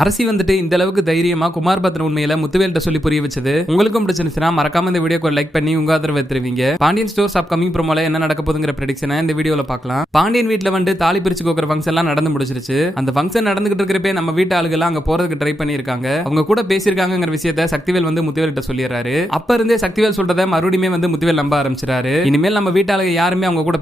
அரசி வந்துட்டு இந்த அளவுக்கு தைரியமா குமார் பத்ரன் உண்மையில முத்துவேல்கிட்ட சொல்லி புரிய வச்சது. உங்களுக்கும் பிடிச்சிருந்துச்சுன்னா மறக்காம இந்த வீடியோக்கு லைக் பண்ணி உங்க ஆதரவு தருவீங்க. பாண்டியன் ஸ்டோர்ஸ் அப்கமிங் ப்ரோமோல என்ன நடக்க போதுங்கிற ப்ரெடிக்ஷனை இந்த வீடியோல பார்க்கலாம். பாண்டியன் வீட்டுல வந்து தாலி பிரிச்சு கோக்குற ஃபங்க்ஷன் எல்லாம் நடந்து முடிச்சிருச்சு அந்த ஃபங்க்ஷன் நடந்துகிட்டு இருக்கிறப்பே நம்ம வீட்டு ஆளுகள் அங்க போறதுக்கு ட்ரை பண்ணிருக்காங்க அவங்க கூட பேசியிருக்காங்கிற விஷயத்த சக்திவேல் வந்து முத்துவேல்கிட்ட சொல்லிடுறாரு. அப்ப இருந்தே சக்திவேல் சொல்றத மறுபடியுமே வந்து முத்துவேல் நம்ப ஆரம்பிச்சிட்டாரு இனிமேல் நம்ம வீட்டு ஆளுக யாருமே அவங்க கூட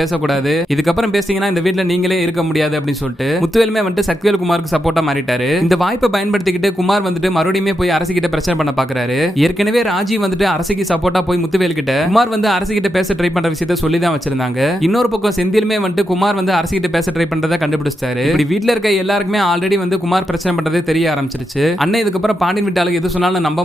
பேசக்கூடாது. இதுக்கப்புறம் பேசிங்கன்னா இந்த வீட்டுல நீங்களே இருக்க முடியாது அப்படின்னு சொல்லிட்டு முத்துவேலுமே வந்துட்டு சக்திவேல் குமாருக்கு சப்போர்ட்டா மாறிட்டாரு. இந்த வாய் வாய்ப்பை பயன்படுத்திக்கிட்டு குமார் வந்துட்டு மறுபடியுமே போய் அரசு கிட்ட பிரச்சனை பண்ண பாக்குறாரு. ஏற்கனவே ராஜி வந்துட்டு அரசுக்கு சப்போர்ட்டா போய் முத்துவேல் கிட்ட குமார் வந்து அரசு கிட்ட பேச ட்ரை பண்ற விஷயத்த சொல்லி தான் வச்சிருந்தாங்க. இன்னொரு பக்கம் செந்திலுமே வந்துட்டு குமார் வந்து அரசு கிட்ட பேச ட்ரை பண்றதை கண்டுபிடிச்சாரு இப்படி வீட்ல இருக்க எல்லாருக்குமே ஆல்ரெடி வந்து குமார் பிரச்சனை பண்றதே தெரிய ஆரம்பிச்சிருச்சு. அண்ணன் இதுக்கப்புறம் பாண்டியன் வீட்டாளுக்கு எது சொன்னாலும் நம்ப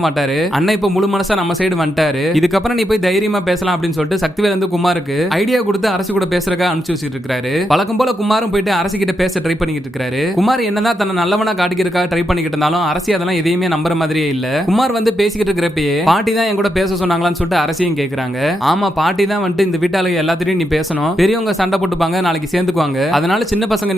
மாட்டாரு. அண்ணன் இப்ப முழு மனசா நம்ம சைடு வந்துட்டாரு. இதுக்கப்புறம் நீ போய் தைரியமா பேசலாம் அப்படின்னு சொல்லிட்டு சக்திவேல் வந்து குமாருக்கு ஐடியா கொடுத்து அரசு கூட பேசுறதுக்காக அனுப்பிச்சு வச்சுட்டு இருக்காரு. வழக்கம் போல குமாரும் போயிட்டு அரசு கிட்ட பேச ட்ரை பண்ணிட்டு இருக்காரு. குமார் என்னதான் தன்னை நல்லவனா காட்டிக்கிறதுக்காக ட்ரை பண்ணிக்கிட்டு இருந்தாலும் அரசி அதெல்லாம் எதையுமே நம்புற மாதிரியே இல்ல. குமார் வந்து பேசிக்கிட்டு இருக்கிறப்பயே பாட்டி தான் என் கூட பேச சொன்னாங்களான்னு சொல்லிட்டு அரசியும் கேக்குறாங்க. ஆமா பாட்டி தான் வந்துட்டு இந்த வீட்டாளுக்கு எல்லாத்திலையும் நீ பேசணும். பெரியவங்க சண்டை போட்டுப்பாங்க நாளைக்கு சேர்ந்துக்குவாங்க. அதனால சின்ன பசங்க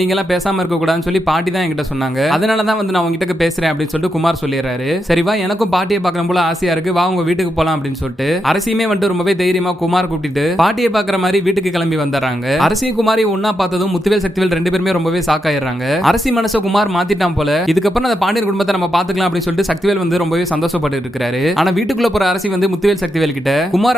நீங்க எல்லாம் பேசாம இருக்க கூடாதுன்னு சொல்லி பாட்டி தான் என்கிட்ட சொன்னாங்க. அதனால தான் வந்து நான் உங்ககிட்ட பேசுறேன் அப்படின்னு சொல்லிட்டு குமார் சொல்லிடுறாரு. சரிவா எனக்கும் பாட்டியை பாக்குற போல ஆசையா இருக்கு. வா உங்க வீட்டுக்கு போலாம் அப்படின்னு சொல்லிட்டு அரசியுமே வந்துட்டு ரொம்பவே தைரியமா குமார் கூப்பிட்டு பாட்டியை பாக்குற மாதிரி வீட்டுக்கு கிளம்பி வந்துடுறாங்க. அரசி குமாரி ஒன்னா பார்த்ததும் முத்துவேல் சக்திவேல் ரெண்டு பேருமே ரொம்பவே சாக்காயிடுறாங்க அரசி மனச குமார் மாத்திட்டான் போல. இதுக்கப்புறம் அந்த பாண்டியன் குடும்பத்தை நம்ம பாத்துக்கலாம் அப்படின்னு சொல்லிட்டு சக்திவேல் வந்து ரொம்பவே சந்தோஷப்பட்டு இருக்காரு ஆனா வீட்டுக்குள்ள போற அரசி வந்து முத்துவேல் சக்திவேல் கிட்ட குமார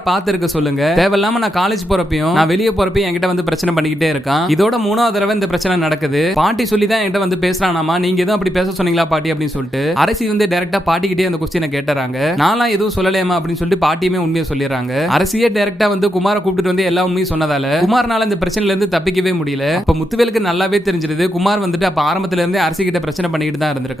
பாத்து இருக்க சொல்லுங்க. தேவையில்லாம நான் காலேஜ் போறப்பையும் நான் வெளியே போறப்பையும் என்கிட்ட வந்து பிரச்சனை பண்ணிக்கிட்டே இருக்கான். இதோட மூணாவது தடவை இந்த பிரச்சனை நடக்குது. பாட்டி சொல்லி தான் என்கிட்ட வந்து பேசுறானாமா? நீங்க எதுவும் அப்படி பேச சொன்னீங்களா பாட்டி? அப்படின்னு சொல்லிட்டு அரசி வந்து டைரக்டா பாட்டிக்கிட்டே அந்த கொஸ்டினை கேட்டுறாங்க. நான்லாம் எதுவும் சொல்லலையமா அப்படின்னு சொல்லிட்டு பாட்டியுமே உண்மையை சொல்லிடுறாங்க. அரசியே டைரக்டா வந்து குமார கூப்பிட்டு வந்து எல்லா உண்மையும் சொன்னதால குமார்னால இந்த பிரச்சனையில இருந்து தப்பிக்கவே முடியல. அப்ப முத்துவேலுக்கு நல்லாவே தெரிஞ்சிருது. குமார் வந்துட்டு அப்ப ஆரம்பத்துல இருந்தே அரசி கிட்ட பிரச்சனை பண்ணிக்கிட்டு தான் இருந்திருக்கான்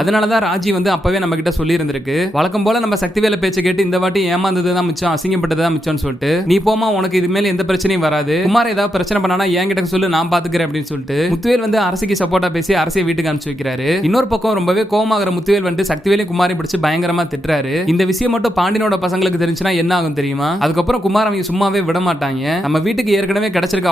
அதனாலதான் ராஜி வந்து அப்பவே நம்ம கிட்ட சொல்லி இருந்திருக்கு வழக்கம் போல நம்ம சக்திவேல பேச்ச கேட்டு இந்த வாட்டி ஏமாந்தது தான் மிச்சம் அசிங்கப்பட்டது தான் மிச்சம்னு சொல்லிட்டு நீ போமா உனக்கு இது மேல எந்த பிரச்சனையும் வராது. குமார் ஏதாவது பிரச்சனை பண்ணானா என்கிட்ட சொல்லு நான் பாத்துக்கிறேன் அப்படின்னு சொல்லிட்டு முத்துவேல் வந்து அரசுக்கு சப்போர்ட்டா பேசி அரசியை வீட்டுக்கு அனுப்பிச்சு வைக்கிறாரு. இன்னொரு பக்கம் ரொம்பவே கோமாகிற முத்துவேல் வந்து சக்திவேலையும் குமாரையும் பிடிச்சு பயங்கரமா திட்டுறாரு. இந்த விஷயம் மட்டும் பாண்டியனோட பசங்களுக்கு தெரிஞ்சுன்னா என்ன ஆகும் தெரியுமா? அதுக்கப்புறம் குமார் அவங்க சும்மாவே விட மாட்டாங்க. நம்ம வீட்டுக்கு ஏற்கனவே கிடைச்சிருக்க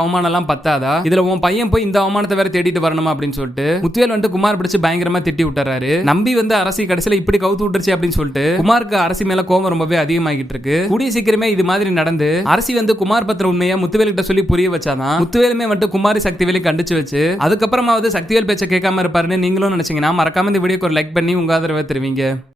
அவமானம் எல்லாம் பத்தாதா? இதுல உன் பையன் போய் இந்த அவமானத்தை வேற தேடிட்டு வரணுமா அப்படின்னு சொல்லிட்டு முத்துவேல் வந்து குமார் பிடிச்சு பயங்கரமா திட்டி விட்டுறாரு நம்பி வந்து அரசி கடைசியில இப்படி கவுத்து விட்டுருச்சு அப்படின்னு சொல்லிட்டு குமாருக்கு அரசி மேல கோபம் ரொம்பவே அதிகமாகிட்டு இருக்கு. கூடிய சீக்கிரமே இது மாதிரி நடந்து அரசி வந்து குமார் பத்திர உண்மையா முத்துவேலு கிட்ட சொல்லி புரிய வச்சாதான் முத்துவேலுமே வந்துட்டு குமாரி சக்திவேலி கண்டிச்சு வச்சு அதுக்கப்புறமாவது சக்திவேல் பேச்சை கேட்காம இருப்பாருன்னு நீங்களும் நினைச்சீங்கன்னா மறக்காம இந்த வீடியோக்கு ஒரு லைக் பண்ணி உங்க ஆதரவை தருவீங்க.